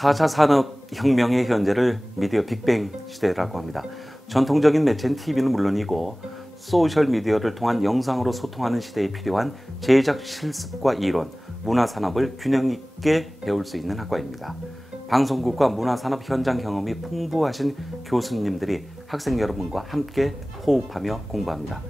4차 산업혁명의 현재를 미디어 빅뱅 시대라고 합니다. 전통적인 매체인 TV는 물론이고 소셜미디어를 통한 영상으로 소통하는 시대에 필요한 제작 실습과 이론, 문화산업을 균형 있게 배울 수 있는 학과입니다. 방송국과 문화산업 현장 경험이 풍부하신 교수님들이 학생 여러분과 함께 호흡하며 공부합니다.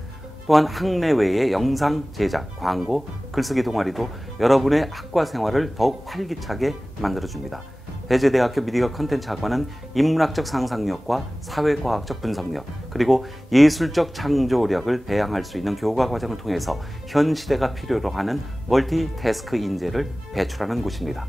또한 학내외의 영상 제작, 광고, 글쓰기 동아리도 여러분의 학과 생활을 더욱 활기차게 만들어줍니다. 배재대학교 미디어 컨텐츠 학과는 인문학적 상상력과 사회과학적 분석력 그리고 예술적 창조력을 배양할 수 있는 교과 과정을 통해서 현 시대가 필요로 하는 multitask 인재를 배출하는 곳입니다.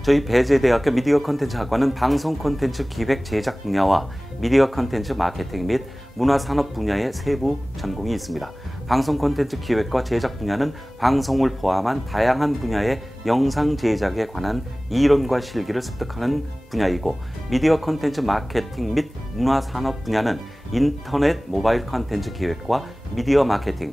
저희 배재대학교 미디어 컨텐츠 학과는 방송 컨텐츠 기획 제작 분야와 미디어 컨텐츠 마케팅 및 문화산업 분야의 세부 전공이 있습니다. 방송 콘텐츠 기획과 제작 분야는 방송을 포함한 다양한 분야의 영상 제작에 관한 이론과 실기를 습득하는 분야이고 미디어 콘텐츠 마케팅 및 문화산업 분야는 인터넷 모바일 콘텐츠 기획과 미디어 마케팅,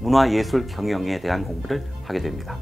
문화예술 경영에 대한 공부를 하게 됩니다.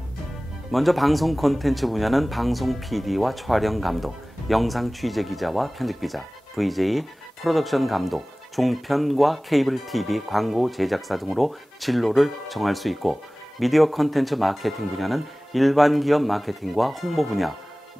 먼저 방송 콘텐츠 분야는 방송 PD와 촬영 감독, 영상 취재 기자와 편집 기자, VJ, 프로덕션 감독, 종편과 케이블 TV, 광고 제작사 등으로 진로를 정할 수 있고 미디어 컨텐츠 마케팅 분야는 일반 기업 마케팅과 홍보 분야,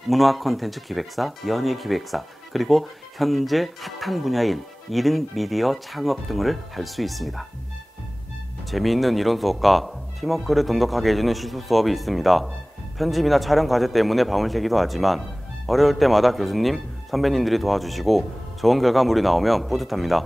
문화 컨텐츠 기획사, 연예 기획사, 그리고 현재 핫한 분야인 1인 미디어 창업 등을 할 수 있습니다. 재미있는 이론 수업과 팀워크를 돈독하게 해주는 실습 수업이 있습니다. 편집이나 촬영 과제 때문에 밤을 새기도 하지만 어려울 때마다 교수님, 선배님들이 도와주시고 좋은 결과물이 나오면 뿌듯합니다.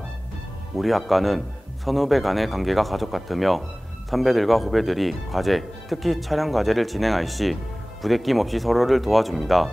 우리 학과는 선후배 간의 관계가 가족 같으며 선배들과 후배들이 과제, 특히 촬영 과제를 진행할 시 부대낌 없이 서로를 도와줍니다.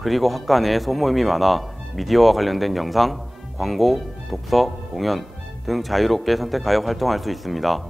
그리고 학과 내에 소모임이 많아 미디어와 관련된 영상, 광고, 독서, 공연 등 자유롭게 선택하여 활동할 수 있습니다.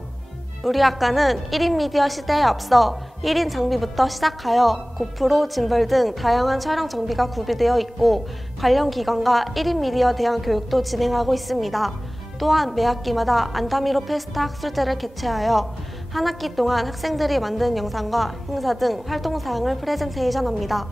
우리 학과는 1인 미디어 시대에 앞서 1인 장비부터 시작하여 고프로, 짐벌 등 다양한 촬영 장비가 구비되어 있고 관련 기관과 1인 미디어 대한 교육도 진행하고 있습니다. 또한 매 학기마다 안타미로 페스트 학술제를 개최하여 한 학기 동안 학생들이 만든 영상과 행사 등 활동사항을 프레젠테이션합니다.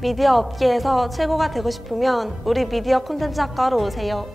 미디어 업계에서 최고가 되고 싶으면 우리 미디어 콘텐츠 학과로 오세요.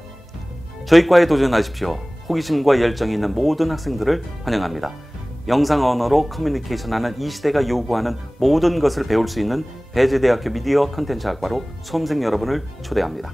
저희 과에 도전하십시오. 호기심과 열정이 있는 모든 학생들을 환영합니다. 영상 언어로 커뮤니케이션하는 이 시대가 요구하는 모든 것을 배울 수 있는 배재대학교 미디어 컨텐츠 학과로 수험생 여러분을 초대합니다.